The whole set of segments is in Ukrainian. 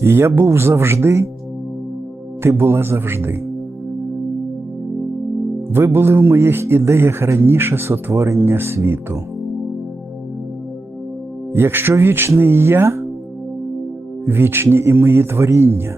Я був завжди, ти була завжди. Ви були в моїх ідеях раніше сотворення світу. Якщо вічний я, вічні і мої творіння.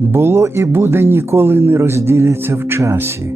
Було і буде ніколи не розділяться в часі,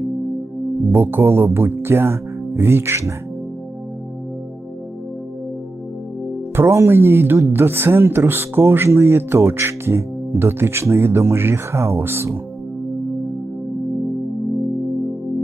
бо коло буття вічне. Промені йдуть до центру з кожної точки, дотичної до межі хаосу.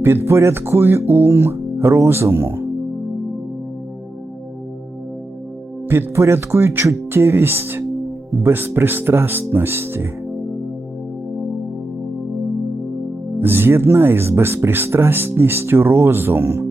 Підпорядкуй ум розуму. Підпорядкуй чуттєвість безпристрастності. З'єднай з безпристрастністю розум.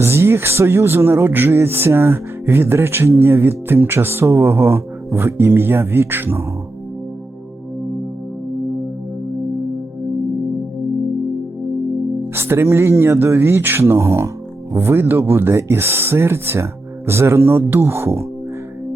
З їх союзу народжується відречення від тимчасового в ім'я вічного. Стремління до вічного видобуде із серця зерно духу,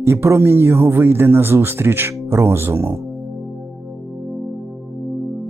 і промінь його вийде назустріч розуму.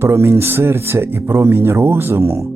Промінь серця і промінь розуму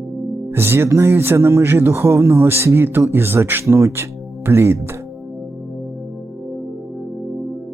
з'єднаються на межі духовного світу і зачнуть плід.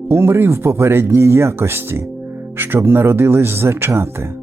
Умри в попередній якості, щоб народилось зачате.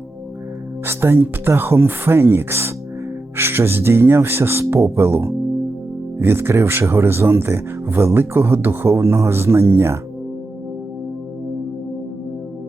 Стань птахом Фенікс, що здійнявся з попелу, відкривши горизонти великого духовного знання.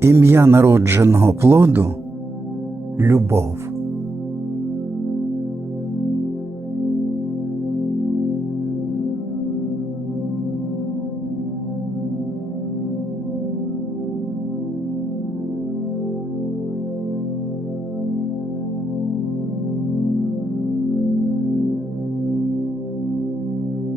Ім'я народженого плоду любов.